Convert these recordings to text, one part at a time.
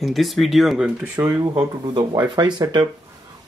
In this video I'm going to show you how to do the Wi-Fi setup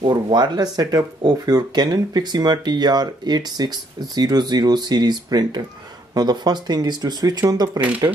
or wireless setup of your Canon Pixma TR8600 series printer. Now the first thing is to switch on the printer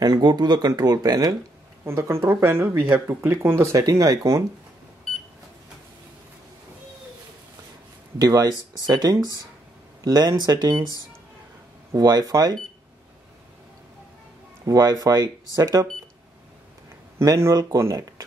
and go to the control panel. On the control panel we have to click on the setting icon, device settings, LAN settings, Wi-Fi, Wi-Fi setup manual connect.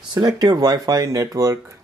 Select your Wi-Fi network.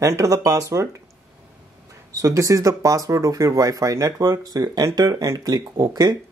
Enter the password. So this is the password of your Wi-Fi network. So you enter and click OK.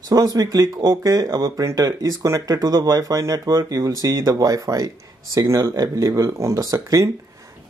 So once we click OK our printer is connected to the Wi-Fi network. You will see the Wi-Fi signal available on the screen.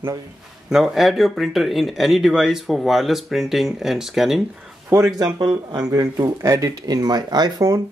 Now now add your printer in any device for wireless printing and scanning for example, I'm going to add it in my iPhone.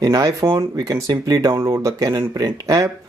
In iPhone, we can simply download the Canon Print app.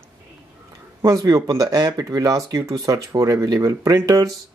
Once we open the app, it will ask you to search for available printers.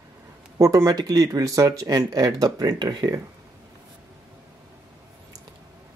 Automatically, it will search and add the printer here.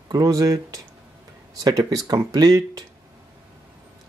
Close it. Setup is complete.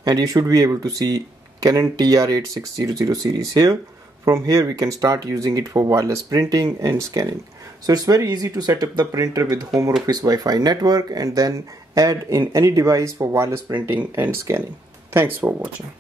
And you should be able to see Canon TR8600 series here. From here, we can start using it for wireless printing and scanning. So it's very easy to set up the printer with home office Wi-Fi network and then add in any device for wireless printing and scanning. Thanks for watching.